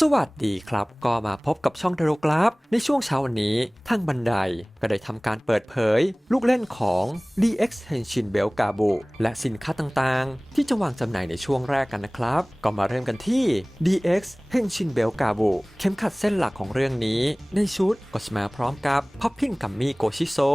สวัสดีครับ ก็มาพบกับช่องเทโรกราฟ ในช่วงเช้าวันนี้ทางบันไดก็ได้ทำการเปิดเผย ลูกเล่นของ DX Henshin Bell g a b u และสินค้าต่างๆ ที่จะวางจำหน่ายในช่วงแรกกันนะครับ ก็มาเริ่มกันที่ DX Henshin Bell g a b u เข็มขัดเส้นหลักของเรื่องนี้ ในชุดก็จะมาพร้อมกับ Popping Gummy g o s h i s o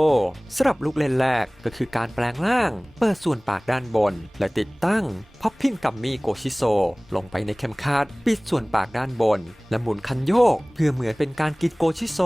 สำหรับลูกเล่นแรกก็คือการแปลงร่าง เปิดส่วนปากด้านบน และติดตั้ง พับพินกัมมี่โกชิโซ ลงไปในเข็มขัดปิดส่วนปากด้านบน และหมุนคันโยก เพื่อเหมือนเป็นการกินโกชิโซ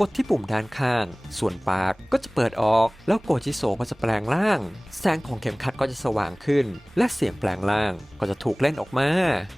กดที่ปุ่มด้านข้าง ส่วนปากก็จะเปิดออก แล้วโกชิโซก็จะแปลงร่าง แสงของเข็มขัดก็จะสว่างขึ้น และเสียงแปลงร่างก็จะถูกเล่นออกมา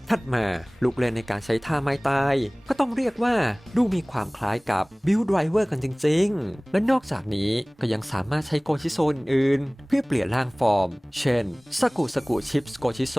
ถัดมาลูกเล่นในการใช้ท่าไม้ตาย ก็ต้องเรียกว่าดูมีความคล้ายกับบิลด i เวอร์กันจริง ๆ และนอกจากนี้ก็ยังสามารถใช้โกชิโซอื่นๆเพื่อเปลี่ยนร่างฟอร์ม เช่นสกุสกุชิปส์โกชิโซ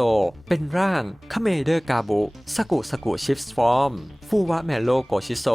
เป็นร่างคาเมเดอร์กาบุสกุสกุชิฟส์ฟอร์ม ฟูวะแมโลโกชิโซ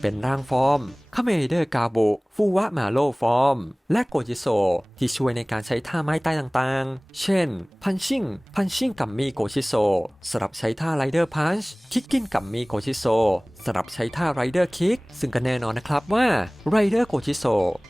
เป็นร่างฟอร์มคาเมเดอร์กาบุฟูวะมาโลฟอร์ม และโกจิโซ ที่ช่วยในการใช้ท่าไม้ใต้ต่างๆ เช่น พันชิ่ง พันชิ่งกัมมี่โกชิโซสำหรับใช้ท่าไรเดอร์พันช์คิกกินกัมมี่โกชิโซสำหรับใช้ท่าไรเดอร์คิก ซึ่งก็แน่นอนนะครับว่าไรเดอร์โกชิโซ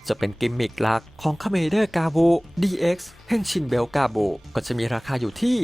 จะเป็นกิมมิคหลักของคาเมเดอร์กาบุ DX เฮนชินเบลกาบุก็จะมีราคาอยู่ที่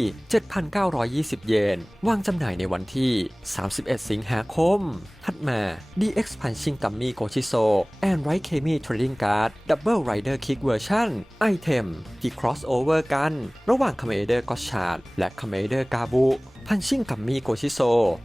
7,920 เยน วางจำหน่ายในวันที่ 31 สิงหาคม ถัดมา DX Punching Gummy g o c h i s o and Right Kemi Trading Card Double Rider Kick Version ไอเทมที่ crossover กัน ระหว่าง Commander g o s h a r d และ Commander Gabu พันชิ่งกัมมี่โกชิโซ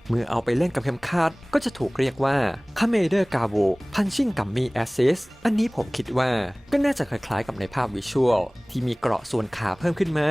เมื่อเอาไปเล่นกับเข็มขัดก็จะถูกเรียกว่าคาเมเดอร์กาบูพันชิ่งกัมมี่แอสซิสอันนี้ผมคิดว่าก็น่าจะคล้ายๆกับในภาพวิชวลที่มีเกราะส่วนขาเพิ่มขึ้นมา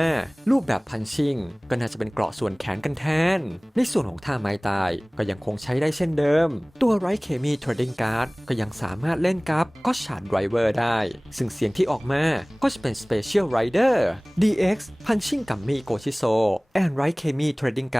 รูปแบบพันชิ่งก็น่าจะเป็นเกราะส่วนแขนกันแทน ในส่วนของท่าไม้ตายก็ยังคงใช้ได้เช่นเดิม ตัวไรเคมีเทรดดิ้งการ์ดก็ยังสามารถเล่นกับก็ชาร์ดไรเวอร์ได้ ซึ่งเสียงที่ออกมาก็จะเป็น Special Rider DX Punching Gummy g o c h i s o and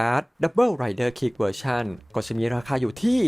Right Kemi Trading Card Double Rider Kick Version ก็จะมีราคาอยู่ที่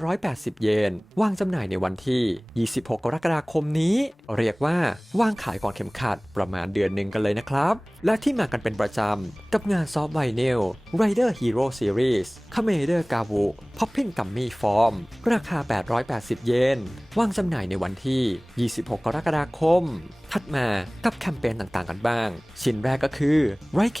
880 เยน วางจำหน่ายในวันที่ 26 กรกฎาคมนี้ เรียกว่าวางขายก่อนเข็มขัดประมาณเดือนหนึ่งกันเลยนะครับ และที่มากันเป็นประจำ กับงานซอฟต์ไวเนล Rider Hero Series คาเมเดอร์กาวูพับพินกัมมี่ฟอร์ม ราคา 880 เยน วางจำหน่ายในวันที่ 26 กรกฎาคมถัดมากับแคมเปญต่างๆกันบ้าง ชิ้นแรกก็คือ r i k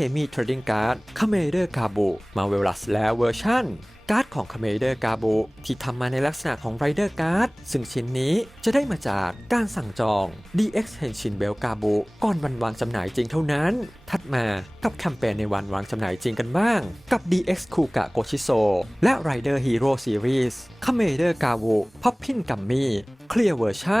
e m i Trading Card Commander g a b u Marvelous และเวอร์ชันการ์ดของ Commander g a b u ที่ทำมาในลักษณะของ Rider Card ซึ่งชิ้นนี้จะได้มาจากการสั่งจอง DX Henshin Bell g a b u ก่อนวันวางจำหน่ายจริงเท่านั้น ถัดมากับแคมเปญในวันวางจำหน่ายจริงกันบ้าง กับ DX Kuga Goshiso และ Rider Hero Series Commander g a b u Poppin Gummy เคลียร์เวอร์ชั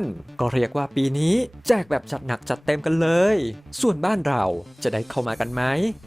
นก็เรียกว่าปีนี้แจกแบบจัดหนักจัดเต็มกันเลย ส่วนบ้านเราจะได้เข้ามากันไหม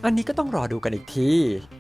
อันนี้ก็ต้องรอดูกันอีกที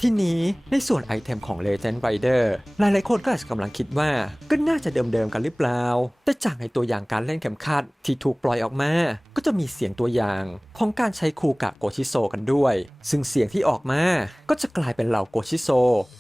ที่นี้ในส่วนไอเทมของ Legend Rider หลายๆคนก็อาจจะกำลังคิดว่า ก็น่าจะเดิมๆกันหรือเปล่า แต่จากในตัวอย่างการเล่นเข็มขัดที่ถูกปล่อยออกมา ก็จะมีเสียงตัวอย่างของการใช้คูกะโกชิโซกันด้วย ซึ่งเสียงที่ออกมาก็จะกลายเป็นเหล่าโกชิโซ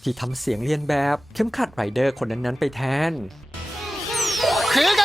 ที่ทำเสียงเลียนแบบ เข็มขัดไรเดอร์คนนั้นๆไปแทน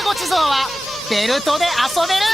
ごちそうはベルトで遊べる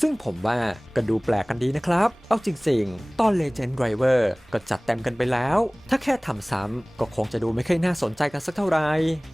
ซึ่งผมว่าก็ดูแปลกกันดีนะครับ เอาจริงๆ ตอน Legend Driver ก็จัดเต็มกันไปแล้ว ถ้าแค่ทำซ้ำก็คงจะดูไม่ค่อยน่าสนใจกันสักเท่าไหร่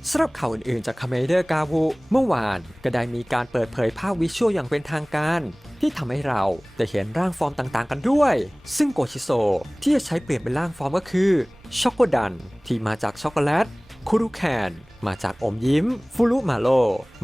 สำหรับข่าวอื่นๆจาก Commander g a w u เมื่อวานก็ได้มีการเปิดเผยภาพวิชวลอย่างเป็นทางการ ที่ทำให้เราได้เห็นร่างฟอร์มต่างๆกันด้วย ซึ่งโกชิโซที่จะใช้เปลี่ยนเป็นร่างฟอร์มก็คือช็อกโกดันที่มาจากช็อกโกแลต คุรุแคน มาจากอมยิ้ม ฟูรุมาโล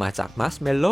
มาจากมัสเมลโล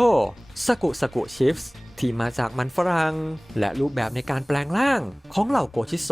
สกุสกุชิฟส์ที่มาจากมันฝรั่ง และรูปแบบในการแปลงร่างของเหล่าโกชิโซ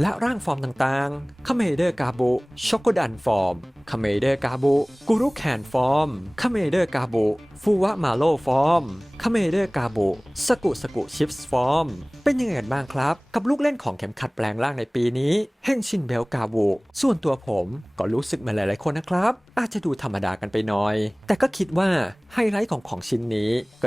และร่างฟอร์มต่างๆคาเมเดอร์กาบุช็อกโกดันฟอร์มคาเมเดอร์กาบุกุรุแคนฟอร์มคาเมเดอร์กาบุฟูวะมาโลฟอร์ม คาเมเดอร์กาบุสกุสกุชิฟส์ฟอร์ม เป็นยังไงกันบ้างครับ กับลูกเล่นของเข็มขัดแปลงร่างในปีนี้เฮนชินเบลกาบุส่วนตัวผมก็รู้สึกเหมาหลายๆคนนะครับ อาจจะดูธรรมดากันไปหน่อย แต่ก็คิดว่าไฮไลท์ของของชิ้นนี้ก็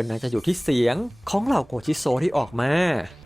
น่าจะอยู่ที่เสียงของเหล่าโกชิโซที่ออกมา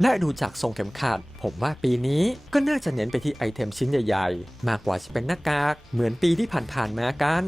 และดูจากทรงเข็มขัด ผมว่าปีนี้ก็น่าจะเน้นไปที่ไอเทมชิ้นใหญ่ๆ มากกว่าจะเป็นหน้ากาก เหมือนปีที่ผ่านๆมากัน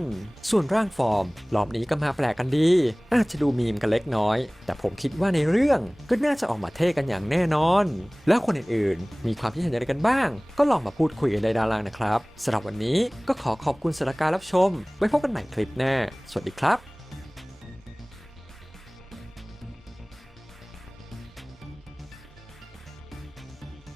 ส่วนร่างฟอร์มรอบนี้ก็มาแปลกกันดี อาจจะดูมีมกันเล็กน้อย แต่ผมคิดว่าในเรื่องก็น่าจะออกมาเท่กันอย่างแน่นอน แล้วคนอื่นๆ มีความคิดเห็นอะไรกันบ้าง ก็ลองมาพูดคุยกันในด้านล่างนะครับสำหรับวันนี้ก็ขอขอบคุณสำหรับการรับชม ไว้พบกันใหม่คลิปหน้า สวัสดีครับ